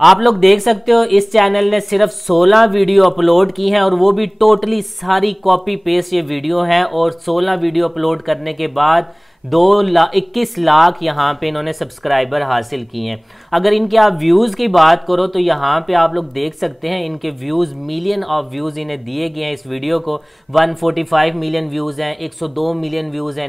आप लोग देख सकते हो, इस चैनल ने सिर्फ़ 16 वीडियो अपलोड की हैं और वो भी टोटली सारी कॉपी पेस्ट ये वीडियो हैं और 16 वीडियो अपलोड करने के बाद दो ला, इक्कीस लाख यहाँ पे इन्होंने सब्सक्राइबर हासिल किए हैं। अगर इनके आप व्यूज़ की बात करो तो यहाँ पे आप लोग देख सकते हैं, इनके व्यूज़ मिलियन ऑफ़ व्यूज़ इन्हें दिए गए हैं इस वीडियो को। 145 मिलियन व्यूज़ हैं 102 मिलियन व्यूज़ हैं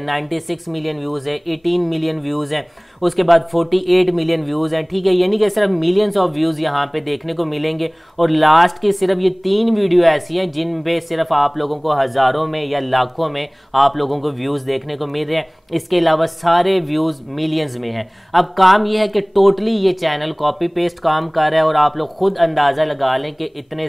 96 मिलियन व्यूज़ है 18 मिलियन व्यूज़ हैं, उसके बाद 48 मिलियन व्यूज़ हैं। ठीक है, यानी कि सिर्फ़ मिलियंस ऑफ़ व्यूज़ यहाँ पे देखने को मिलेंगे। और लास्ट की सिर्फ़ ये तीन वीडियो ऐसी हैं, जिन पे सिर्फ़ आप लोगों को हज़ारों में या लाखों में आप लोगों को व्यूज़ देखने को मिल रहे हैं। इसके अलावा सारे व्यूज़ मिलियंस में हैं। अब काम यह है कि टोटली ये चैनल कॉपी पेस्ट काम कर रहा है और आप लोग खुद अंदाज़ा लगा लें कि इतने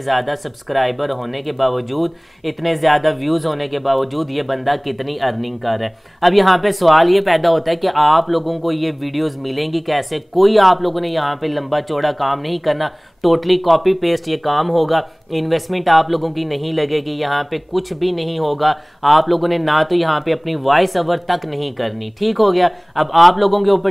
ज़्यादा सब्सक्राइबर होने के बावजूद, इतने ज़्यादा व्यूज़ होने के बावजूद ये बंदा कितनी अर्निंग कर रहा है। अब यहाँ पे सवाल ये पैदा होता है कि आप लोगों को ये वीडियोस मिलेंगी कैसे? कोई आप लोगों ने यहाँ पे लंबा चौड़ा काम नहीं करना। टोटली कॉपी पेस्ट ये काम होगा। इन्वेस्टमेंट आप लोगों की नहीं लगेगी, यहाँ पे कुछ भी नहीं होगा। आप लोगों ने ना तो यहाँ पे अपनी वॉइस ओवर तक नहीं करनी। ठीक हो गया? अब आप लोगों के ऊपर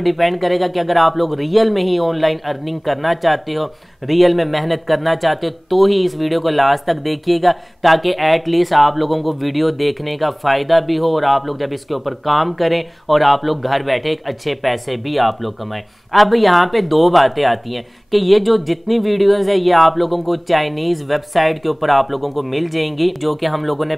डिपेंड करेगा कि अगर आप लोग रियल में ही ऑनलाइन अर्निंग करना चाहते हो रियल में मेहनत करना चाहते हो तो ही इस वीडियो को लास्ट तक देखिएगा, ताकि एटलीस्ट आप लोगों को वीडियो देखने का फ़ायदा भी हो और आप लोग जब इसके ऊपर काम करें और आप लोग घर बैठे एक अच्छे पैसे भी आप लोग कमाएँ। अब यहाँ पे दो बातें आती हैं कि ये जो जितनी वीडियोस है, ये आप लोगों को चाइनीज़ वेबसाइट के ऊपर आप लोगों को मिल जाएँगी, जो कि हम लोगों ने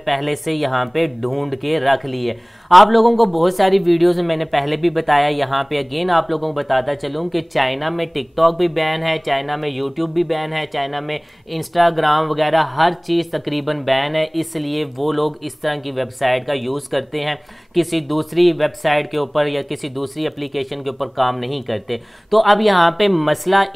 पहले से यहाँ पे ढूंढ के रख ली है। आप लोगों को बहुत सारी वीडियोस में मैंने पहले भी बताया, यहाँ पे अगेन आप लोगों को बताता चलूँ कि चाइना में टिकटॉक भी बैन है, चाइना में यूट्यूब भी बैन है, चाइना में इंस्टाग्राम वगैरह हर चीज़ तकरीबन बैन है, इसलिए वो लोग इस तरह की वेबसाइट का यूज़ करते हैं, किसी दूसरी वेबसाइट के ऊपर या किसी दूसरी एप्लीकेशन के ऊपर काम नहीं करते। तो अब यहाँ पे मसला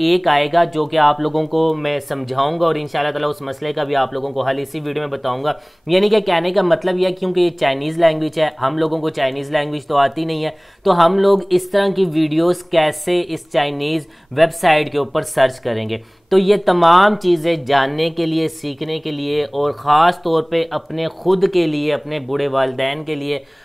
एक आएगा जो कि आप लोगों को मैं समझाऊँगा और इन ताला उस मसले का भी आप लोगों को हल इसी वीडियो में बताऊँगा। यानी कि कहने का मतलब यह क्योंकि ये चाइनीज़ लैंग्वेज है, हम लोगों को चाइनीज़ लैंग्वेज तो आती नहीं है। तो हम लोग इस तरह की वीडियोस कैसे इस चाइनीज़ वेबसाइट के ऊपर सर्च करेंगे? तो ये तमाम चीज़ें जानने के लिए, सीखने के लिए और ख़ास तौर पे अपने खुद के लिए, अपने बूढ़े वालदेन के लिए,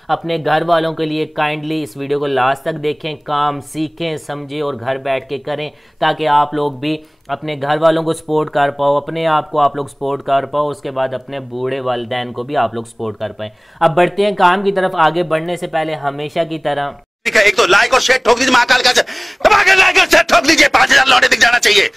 अपने घर वालों के लिए काइंडली इस वीडियो को लास्ट तक देखें, काम सीखें, समझें और घर बैठ के करें, ताकि आप लोग भी अपने घर वालों को सपोर्ट कर पाओ, अपने आप को आप लोग सपोर्ट कर पाओ, उसके बाद अपने बूढ़े वालदेन को भी आप लोग सपोर्ट कर पाएँ। अब बढ़ते हैं काम की तरफ़, आगे बढ़ने से पहले हमेशा की तरह। एक तो लाइक और शेयर ठोक दीजिए, महाकाल का लाइक और शेयर ठोक दीजिए, पाँच हज़ार लौटे दिख जाना चाहिए।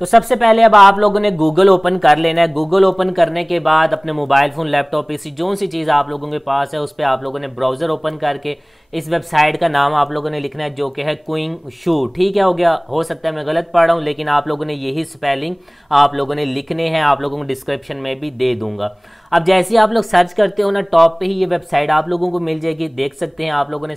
तो सबसे पहले अब आप लोगों ने गूगल ओपन कर लेना है। गूगल ओपन करने के बाद अपने मोबाइल फ़ोन लैपटॉप पीसी जो सी चीज़ आप लोगों के पास है, उस पर आप लोगों ने ब्राउज़र ओपन करके इस वेबसाइट का नाम आप लोगों ने लिखना है, जो कि है क्विंग शू ठीक है, हो गया। हो सकता है मैं गलत पढ़ रहा हूँ, लेकिन आप लोगों ने यही स्पेलिंग आप लोगों ने लिखने हैं। आप लोगों को डिस्क्रिप्शन में भी दे दूँगा। अब जैसे ही आप लोग सर्च करते हो ना टॉप पे ही ये वेबसाइट आप लोगों को मिल जाएगी। देख सकते हैं, आप लोगों ने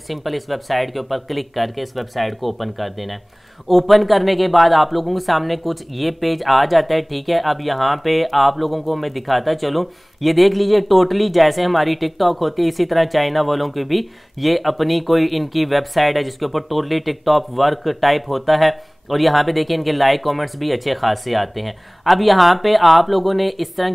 सिंपल इस वेबसाइट के ऊपर क्लिक करके इस वेबसाइट को ओपन कर देना है। ओपन करने के बाद आप लोगों के सामने कुछ ये पेज आ जाता है, ठीक है? अब यहाँ पे आप लोगों को मैं दिखाता चलूँ। ये देख लीजिए, टोटली जैसे हमारी टिकटॉक होती है, इसी तरह चाइना वालों की भी ये अपनी कोई इनकी वेबसाइट है, जिसके ऊपर टोटली टिकटॉक वर्क टाइप होता है। और यहाँ पे देखिए इनके लाइक, कमेंट्स भी अच्छे खासे आते हैं। अब यहाँ पे आप लोगों ने इस तरह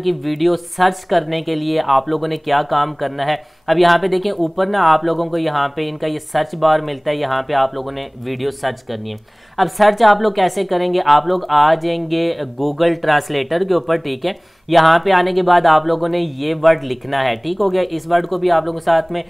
की वीडियो सर्च करने के लिए आप लोगों ने क्या काम करना है? अब यहाँ पे देखिए ऊपर ना आप लोगों को यहाँ पे इनका ये सर्च बार मिलता है, यहाँ पे आप लोगों ने वीडियो सर्च करनी है। अब सर्च आप लोग कैसे करेंगे? आप लोग आ जाएँगे गूगल ट्रांसलेटर के ऊपर, ठीक है? यहाँ पे आने के बाद आप लोगों ने ये वर्ड लिखना है, ठीक हो गया? इस वर्ड को भी आप लोगों के साथ में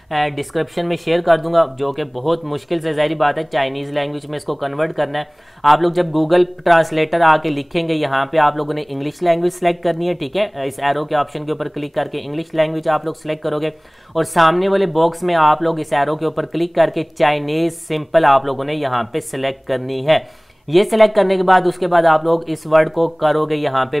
डिस्क्रिप्शन में शेयर कर दूँगा, जो कि बहुत मुश्किल से जहरी बात है चाइनीज़ लैंग्वेज में इसको कन्वर्ट करना है। आप लोग जब गूगल ट्रांसलेटर आके लिखेंगे, यहाँ पे आप लोगों ने इंग्लिश लैंग्वेज सेलेक्ट करनी है, ठीक है? इस एरो के ऑप्शन के ऊपर क्लिक करके इंग्लिश लैंग्वेज आप लोग सेलेक्ट करोगे और सामने वाले बॉक्स में आप लोग इस एरो के ऊपर क्लिक करके चाइनीज़ सिंपल आप लोगों ने यहाँ पे सिलेक्ट करनी है। ये सिलेक्ट करने के बाद, उसके बाद आप लोग इस वर्ड को करोगे, यहाँ पे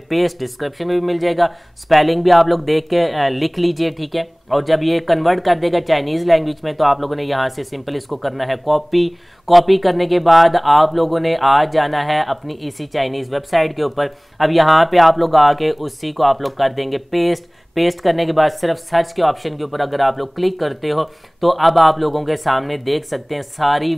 पेस्ट डिस्क्रिप्शन में भी मिल जाएगा। स्पेलिंग भी आप लोग देख के लिख लीजिए, ठीक है? और जब ये कन्वर्ट कर देगा चाइनीज़ लैंग्वेज में तो आप लोगों ने यहाँ से सिंपल इसको करना है कॉपी कॉपी करने के बाद आप लोगों ने आ जाना है अपनी इसी चाइनीज़ वेबसाइट के ऊपर. अब यहाँ पे आप लोग आके उसी को आप लोग कर देंगे पेस्ट पेस्ट करने के बाद सिर्फ़ सर्च के ऑप्शन के ऊपर अगर आप लोग क्लिक करते हो तो अब आप लोगों के सामने देख सकते हैं सारी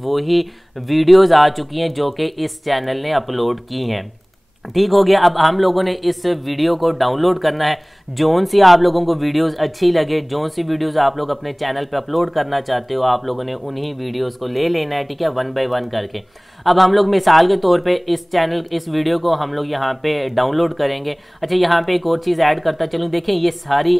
वही वीडियोज़ आ चुकी हैं जो कि इस चैनल ने अपलोड की हैं. ठीक हो गया। अब हम लोगों ने इस वीडियो को डाउनलोड करना है। जोन सी आप लोगों को वीडियोस अच्छी लगे, जोन सी वीडियोस आप लोग अपने चैनल पे अपलोड करना चाहते हो, आप लोगों ने उन्हीं वीडियोस को ले लेना है, ठीक है? वन बाय वन करके। अब हम लोग मिसाल के तौर पे इस चैनल, इस वीडियो को हम लोग यहाँ पे डाउनलोड करेंगे। अच्छा यहाँ पे एक और चीज़ ऐड करता चलूँ देखें, ये सारी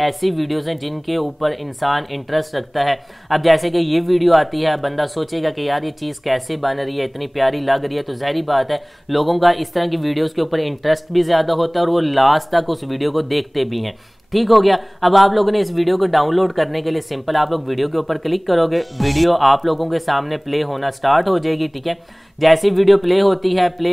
ऐसी वीडियोज़ हैं जिनके ऊपर इंसान इंटरेस्ट रखता है। अब जैसे कि ये वीडियो आती है, बंदा सोचेगा कि यार ये चीज़ कैसे बन रही है, इतनी प्यारी लग रही है तो जहरी बात है, लोगों का इस तरह की वीडियोज़ के ऊपर इंटरेस्ट भी ज़्यादा होता है और वो लास्ट तक उस वीडियो को देखते भी हैं। ठीक हो गया? अब आप लोगों ने इस वीडियो को डाउनलोड करने के लिए सिंपल आप लोग वीडियो के ऊपर क्लिक करोगे। वीडियो आप लोगों के सामने प्ले होना स्टार्ट हो जाएगी, ठीक है? जैसी वीडियो प्ले होती है, प्ले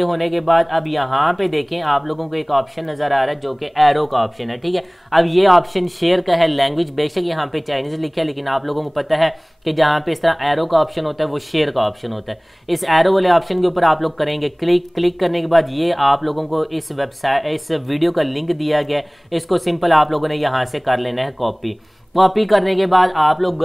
होने के बाद अब यहाँ पे देखें, आप लोगों को एक ऑप्शन नज़र आ रहा है जो कि एरो का ऑप्शन है, ठीक है? अब ये ऑप्शन शेयर का है लैंग्वेज बेशक यहाँ पे चाइनीज़ लिखा है, लेकिन आप लोगों को पता है कि जहाँ पे इस तरह एरो का ऑप्शन होता है, वो शेयर का ऑप्शन होता है। इस एरो वाले ऑप्शन के ऊपर आप लोग करेंगे क्लिक क्लिक करने के बाद ये आप लोगों को इस वेबसाइट इस वीडियो का लिंक दिया गया इसको सिंपल आप लोगों ने यहाँ से कर लेना है कॉपी कॉपी करने के बाद आप लोग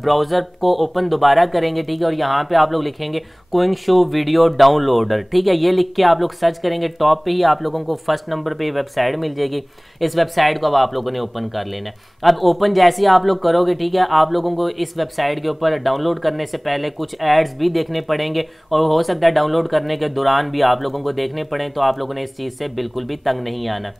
ब्राउज़र को ओपन दोबारा करेंगे, ठीक है? और यहाँ पे आप लोग लिखेंगे क्विंग शो वीडियो डाउनलोडर, ठीक है? ये लिख के आप लोग सर्च करेंगे, टॉप पे ही आप लोगों को फ़र्स्ट नंबर पे वेबसाइट मिल जाएगी। इस वेबसाइट को अब आप लोगों ने ओपन कर लेना है। अब ओपन जैसे ही आप लोग करोगे, ठीक है, आप लोगों को इस वेबसाइट के ऊपर डाउनलोड करने से पहले कुछ एड्स भी देखने पड़ेंगे और हो सकता है डाउनलोड करने के दौरान भी आप लोगों को देखने पड़े तो आप लोगों ने इस चीज़ से बिल्कुल भी तंग नहीं आना।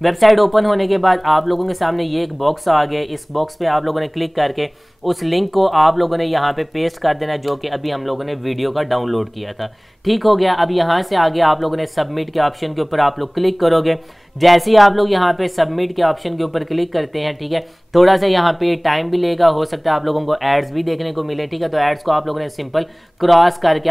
वेबसाइट ओपन होने के बाद आप लोगों के सामने ये एक बॉक्स आ गया इस बॉक्स पे आप लोगों ने क्लिक करके उस लिंक को आप लोगों ने यहाँ पे पेस्ट कर देना जो कि अभी हम लोगों ने वीडियो का डाउनलोड किया था। ठीक हो गया। अब यहाँ से आगे आप लोगों ने सबमिट के ऑप्शन के ऊपर आप लोग क्लिक करोगे। जैसे ही आप लोग यहाँ पे सबमिट के ऑप्शन के ऊपर क्लिक करते हैं, ठीक है? थोड़ा सा यहाँ पे टाइम भी लेगा, हो सकता है आप लोगों को एड्स भी देखने को मिले, ठीक है? तो एड्स को आप लोगों ने सिंपल क्रॉस करके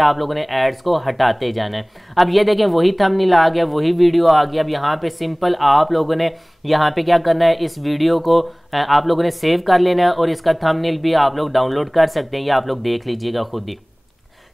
आप लोगों ने एड्स को हटाते जाना है। अब ये देखें, वही थंबनेल आ गया, वही वीडियो आ गया। अब यहाँ पे सिंपल आप लोगों ने यहाँ पे क्या करना है? इस वीडियो को आप लोगों ने सेव कर लेना है और इसका थंबनेल भी आप लोग डाउनलोड कर सकते हैं, ये आप लोग देख लीजिएगा खुद ही।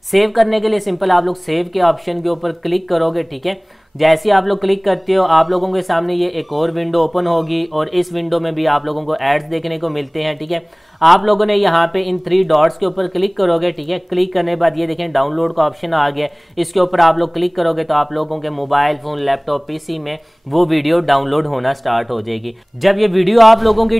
सेव करने के लिए सिंपल आप लोग सेव के ऑप्शन के ऊपर क्लिक करोगे, ठीक है? जैसे ही आप लोग क्लिक करते हो, आप लोगों के सामने ये एक और विंडो ओपन होगी और इस विंडो में भी आप लोगों को एड्स देखने को मिलते हैं, ठीक है? आप लोगों ने यहाँ पे इन थ्री डॉट्स के ऊपर क्लिक करोगे, ठीक है? क्लिक करने के बाद ये देखें डाउनलोड का ऑप्शन आ गया इसके ऊपर आप लोग क्लिक करोगे तो आप लोगों के मोबाइल फ़ोन लैपटॉप पीसी में वो वीडियो डाउनलोड होना स्टार्ट हो जाएगी। जब ये वीडियो आप लोगों की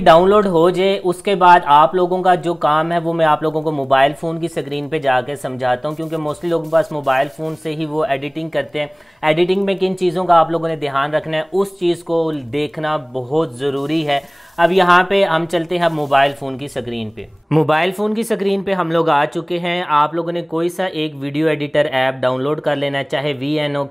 डाउनलोड हो जाए, उसके बाद आप लोगों का जो काम है, वो मैं आप लोगों को मोबाइल फ़ोन की स्क्रीन पर जाकर समझाता हूँ, क्योंकि मोस्टली लोगों के पास मोबाइल फ़ोन से ही वो एडिटिंग करते हैं। एडिटिंग में किन चीज़ों का आप लोगों ने ध्यान रखना है, उस चीज़ को देखना बहुत ज़रूरी है। अब यहाँ पे हम चलते हैं मोबाइल फ़ोन की स्क्रीन पे। मोबाइल फ़ोन की स्क्रीन पे हम लोग आ चुके हैं। आप लोगों ने कोई सा एक वीडियो एडिटर ऐप डाउनलोड कर लेना है, चाहे वी एन हो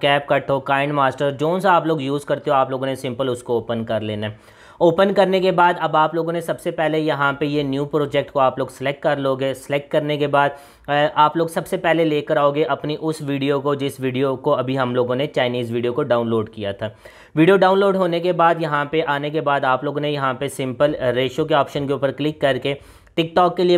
कैप कट हो काइंड मास्टर जो सा आप लोग यूज़ करते हो, आप लोगों ने सिंपल उसको ओपन कर लेना है। ओपन करने के बाद अब आप लोगों ने सबसे पहले यहाँ पे ये न्यू प्रोजेक्ट को आप लोग सेलेक्ट कर लोगे। सेलेक्ट करने के बाद आप लोग सबसे पहले लेकर आओगे अपनी उस वीडियो को, जिस वीडियो को अभी हम लोगों ने चाइनीज़ वीडियो को डाउनलोड किया था। वीडियो डाउनलोड होने के बाद, यहाँ पे आने के बाद आप लोगों ने यहाँ पे सिंपल रेशो के ऑप्शन के ऊपर क्लिक करके टिकटॉक के लिए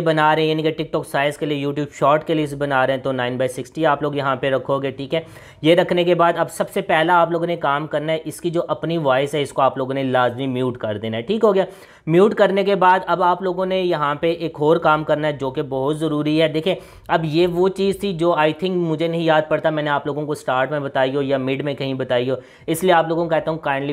बना रहे हैं, यानी कि टिकटॉक साइज़ के लिए यूट्यूब शॉर्ट के लिए इसे बना रहे हैं तो नाइन बाई सिक्सटी आप लोग यहाँ पे रखोगे, ठीक है? ये रखने के बाद अब सबसे पहला आप लोगों ने काम करना है, इसकी जो अपनी वॉइस है, इसको आप लोगों ने लाजमी म्यूट कर देना है, ठीक हो गया? म्यूट करने के बाद अब आप लोगों ने यहाँ पे एक और काम करना है, जो कि बहुत ज़रूरी है। देखें अब ये वो चीज़ थी जो आई थिंक मुझे नहीं याद पड़ता, मैंने आप लोगों को स्टार्ट में बताई हो या मिड में कहीं बताई हो, इसलिए आप लोगों को कहता हूँ काइंडली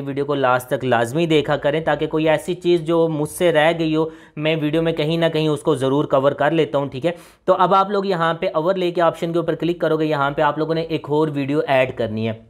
वीडियो को लास्ट तक लाजमी देखा करें, ताकि कोई ऐसी चीज़ जो मुझसे रह गई हो, मैं वीडियो में कहीं ना कहीं उसको ज़रूर कवर कर लेता हूँ, ठीक है? तो अब आप लोग यहाँ पे अवर लेके ऑप्शन के ऊपर क्लिक करोगे, यहाँ पे आप लोगों ने एक और वीडियो ऐड करनी है।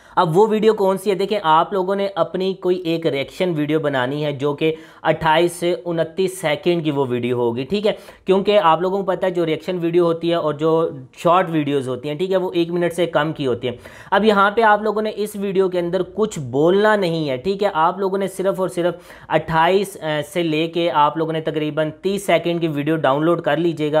अब वो वीडियो कौन सी है? देखें आप लोगों ने अपनी कोई एक रिएक्शन वीडियो बनानी है जो कि 28 से उनतीस सेकेंड की वो वीडियो होगी, ठीक है? क्योंकि आप लोगों को पता है जो रिएक्शन वीडियो होती है और जो शॉर्ट वीडियोज़ होती हैं, ठीक है? वो एक मिनट से कम की होती है। अब यहाँ पर आप लोगों ने इस वीडियो के अंदर कुछ बोलना नहीं है, ठीक है? आप लोगों ने सिर्फ़ और सिर्फ़ अट्ठाईस से ले आप लोगों ने तकरीबन तीस सेकेंड की वीडियो डाउनलोड कर लीजिएगा,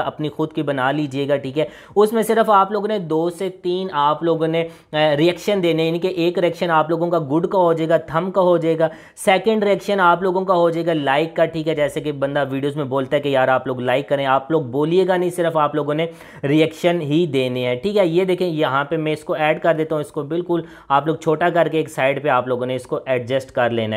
अपनी खुद की बना लीजिएगा, ठीक है? उसमें सिर्फ़ आप लोगों ने दो से तीन आप लोगों ने रिएक्शन देने कि एक रिएक्शन आप लोगों का गुड का हो जाएगा थम का हो जाएगा सेकंड रिएक्शन आप लोगों का हो जाएगा लाइक का, ठीक है? जैसे कि बंदा वीडियोस में बोलता है कि यार आप लोग लाइक करें, आप लोग बोलिएगा नहीं, सिर्फ़ आप लोगों ने रिएक्शन ही देने हैं, ठीक है? ये देखें, यहाँ पर मैं इसको ऐड कर देता हूँ, इसको बिल्कुल आप लोग छोटा करके एक साइड पर आप लोगों ने इसको एडजस्ट कर लेना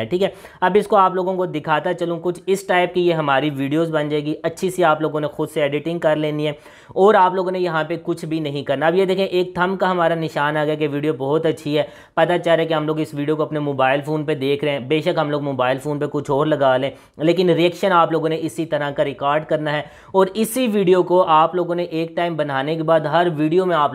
है, ठीक है? अब इसको आप लोगों को दिखाता चलूँ, कुछ इस टाइप की ये हमारी वीडियोज़ बन जाएगी, अच्छी सी आप लोगों ने खुद से एडिटिंग कर लेनी है, और आप लोगों ने यहाँ पर कुछ भी नहीं करना। अब ये देखें, एक थम का हमारा निशान आ गया कि वीडियो बहुत अच्छी है पता चल रहा है कि हम लोग इस वीडियो को अपने मोबाइल फ़ोन पर देख रहे हैं। बेशक हम लोग मोबाइल फ़ोन पर कुछ और लगा लें, लेकिन रिएक्शन आप लोगों ने इसी तरह का रिकॉर्ड करना है। और इसी वीडियो को आप लोगों ने एक टाइम बनाने के बाद हर वीडियो में आप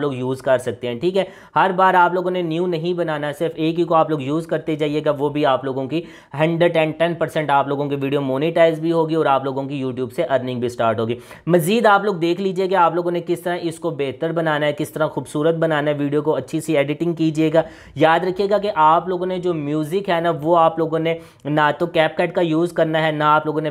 लोग यूज़ कर सकते हैं, ठीक है? हर बार आप लोगों ने न्यू नहीं बनाना, सिर्फ़ एक ही को आप लोग यूज़ करते जाइएगा, वो भी आप लोगों की हंड्रेड एंड टेन परसेंट आप लोगों की वीडियो मोनिटाइज भी होगी और आप लोगों की यूट्यूब से अर्निंग भी स्टार्ट होगी। मजीद आप लोग देख लीजिए कि आप लोगों ने किस तरह इसको बेहतर बनाना है, किस तरह खूबसूरत बनाना है। वीडियो को अच्छी सी एडिटिंग कीजिएगा। याद रखिएगा कि आप लोगों ने जो म्यूज़िक है ना, वो आप लोगों ने ना तो कैप कैपकट का यूज़ करना है, ना आप लोगों ने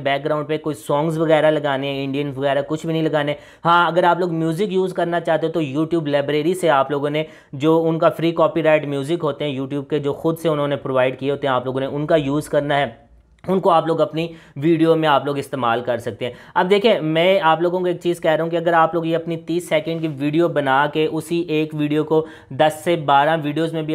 बैकग्राउंड पे कोई सॉन्ग्स वगैरह लगाने हैं इंडियन वगैरह कुछ भी नहीं लगाने हाँ। अगर आप लोग म्यूज़िक यूज़ करना चाहते हो तो यूट्यूब लाइब्रेरी से आप लोगों ने जो उनका फ्री कॉपीराइट म्यूज़िक होते हैं यूट्यूब के जो खुद से उन्होंने प्रोवाइड किए होते हैं, आप लोगों ने उनका यूज़ करना है। उनको आप लोग अपनी वीडियो में आप लोग इस्तेमाल कर सकते हैं। अब देखें मैं आप लोगों को एक चीज़ कह रहा हूँ कि अगर आप लोग ये अपनी 30 सेकंड की वीडियो बना के उसी एक वीडियो को 10 से 12 वीडियोस में भी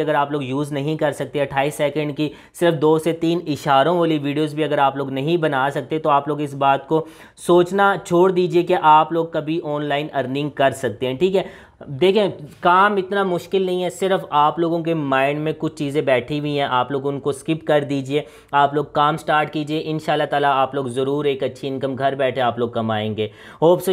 अगर आप लोग यूज़ नहीं कर सकते 28 सेकंड की सिर्फ़ दो से तीन इशारों वाली वीडियोस भी अगर आप लोग नहीं बना सकते तो आप लोग इस बात को सोचना छोड़ दीजिए कि आप लोग कभी ऑनलाइन अर्निंग कर सकते हैं, ठीक है? देखें, काम इतना मुश्किल नहीं है, सिर्फ़ आप लोगों के माइंड में कुछ चीज़ें बैठी हुई हैं, आप लोग उनको स्किप कर दीजिए, आप लोग काम स्टार्ट कीजिए इन ताला आप लोग ज़रूर एक अच्छी इनकम घर बैठे आप लोग कमाएँगे। होप सो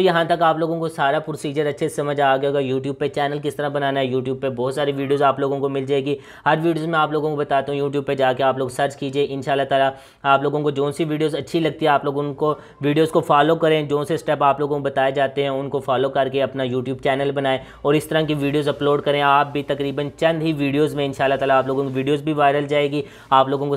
यहाँ तक आप लोगों को सारा प्रोसीजर अच्छे से समझ आ गया होगा। यूट्यूब पे चैनल किस तरह बनाना है यूट्यूब पर बहुत सारी वीडियोज़ आप लोगों को मिल जाएगी। हर वीडियोज़ में आप लोगों को बताता हूँ यूट्यूब पर जाकर आप लोग सर्च कीजिए इन ताला आप लोगों को जो सी वीडियोज़ अच्छी लगती है, आप लोग उनको वीडियोज़ को फॉलो करें। जो से स्टेप आप लोगों को बताए जाते हैं, उनको फॉलो करके अपना यूट्यूब चैनल बनाएँ। और इस तरह की वीडियोज़ अपलोड करें। आप भी तकरीबन चंद ही वीडियोज़ में इंशाल्लाह ताला आप लोगों की वीडियोज़ भी वायरल जाएगी। आप लोगों को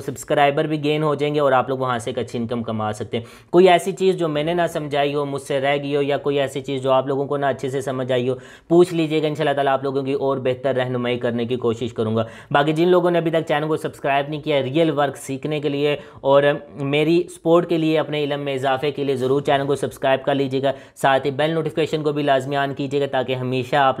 सब्सक्राइबर भी गेन हो जाएँगे और आप लोग वहाँ से एक अच्छी इनकम कमा सकते हैं। कोई ऐसी चीज़ जो मैंने ना समझाई हो, मुझसे रह गई हो, या कोई ऐसी चीज़ जो आप लोगों को ना अच्छे से समझ आई हो, पूछ लीजिएगा इन ताला आप लोगों की और बेहतर रहनुमाई करने की कोशिश करूँगा। बाकी जिन लोगों ने अभी तक चैनल को सब्सक्राइब नहीं किया रियल वर्क सीखने के लिए और मेरी सपोर्ट के लिए, अपने इलम में इजाफे के लिए ज़रूर चैनल को सब्सक्राइब कर लीजिएगा। साथ ही बेल नोटिफिकेशन को भी लाजमी ऑन कीजिएगा ताकि हमेशा आप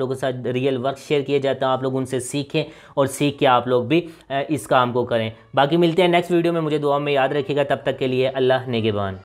लोगों के साथ रियल वर्क शेयर किया जाता हैं, आप लोग उनसे सीखें और सीख के आप लोग भी इस काम को करें। बाकी मिलते हैं नेक्स्ट वीडियो में, मुझे दुआ में याद रखिएगा, तब तक के लिए अल्लाह नेगेबान